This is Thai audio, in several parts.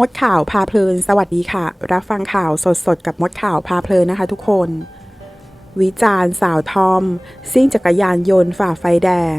มดข่าวพาเพลิน สวัสดีค่ะ รับฟังข่าวสดๆ กับมดข่าวพาเพลินนะคะทุกคน วิจารณ์สาวทอม ซิ่งจักรยานยนต์ฝ่าไฟแดง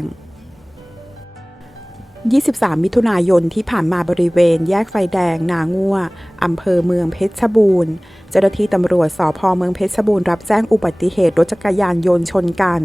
23 มิถุนายนที่ผ่านมาบริเวณแยกไฟแดง นางัวอำเภอเมืองเพชรบูรณ์ เจ้าหน้าที่ตำรวจสพเมืองเพชรบูรณ์รับแจ้งอุบัติเหตุรถจักรยานยนต์ชนกัน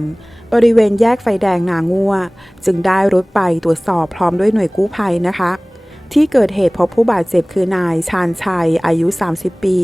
บริเวณแยกไฟแดงนางัวจึงได้รถไปตรวจสอบพร้อมด้วยหน่วยกู้ภัยนะคะ ที่เกิดเหตุพบผู้บาดเจ็บคือนายชาญชัย อายุ 30 ปี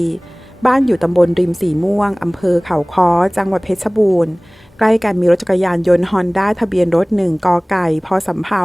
บ้านอยู่ตำบลริมสีม่วง อำเภอเขาค้อ จังหวัดเพชรบูรณ์ ใกล้กันมีรถจักรยานยนต์ฮอนด้าทะเบียนรถ1กไก่พอสำเภา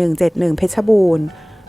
8171 เพชรบูรณ์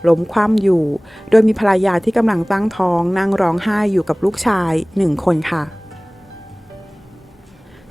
ล้มคว่ำอยู่ โดยมีภรรยาที่กำลังตั้งท้องนั่งร้องไห้อยู่กับลูกชาย1คนค่ะ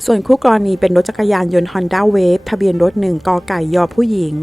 ส่วนคู่กรณีเป็นรถจักรยานยนต์ Honda Wave ทะเบียนรถ1กไก่ยอผู้หญิง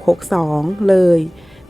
1662 เลย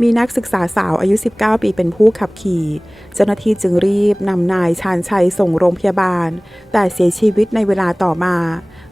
มีนักศึกษาสาวอายุ 19 ปีเป็นผู้ขับขี่ เจ้าหน้าที่จึงรีบนำนายชาญชัยส่งโรงพยาบาล แต่เสียชีวิตในเวลาต่อมา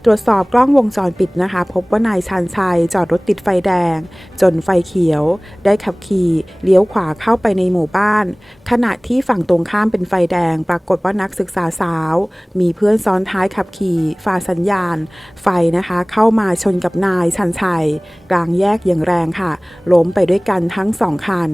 ตรวจสอบกล้องวงจรปิดนะคะ พบว่านายชาญชัยจอดรถติดไฟแดง จนไฟเขียว ได้ขับขี่เลี้ยวขวาเข้าไปในหมู่บ้าน ขณะที่ฝั่งตรงข้ามเป็นไฟแดง ปรากฏว่านักศึกษาสาว มีเพื่อนซ้อนท้ายขับขี่ฝ่าสัญญาณ ไฟนะคะเข้ามาชนกับนายชันชัย กลางแยกอย่างแรงค่ะล้มไปด้วยกันทั้งสองคัน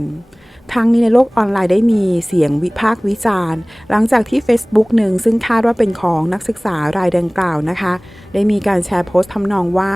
ทั้งนี้ในโลกออนไลน์ได้มีเสียงวิพากษ์วิจารณ์ หลังจากที่ Facebook หนึ่งซึ่งคาดว่าเป็นของนักศึกษารายดังกล่าวนะคะ ได้มีการแชร์โพสต์ทำนองว่า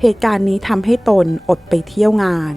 เหตุการณ์นี้ทำให้ตนอดไปเที่ยวงาน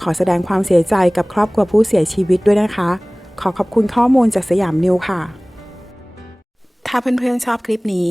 ขอแสดงความเสียใจกับครอบครัวผู้เสียชีวิตด้วยนะคะ ขอขอบคุณข้อมูลจากสยามนิวค่ะ ถ้าเพื่อนๆชอบคลิปนี้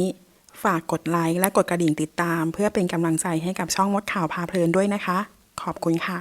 ฝากกดไลค์และกดกระดิ่งติดตาม เพื่อเป็นกำลังใจให้กับช่องมดข่าวพาเพลินด้วยนะคะ ขอบคุณค่ะ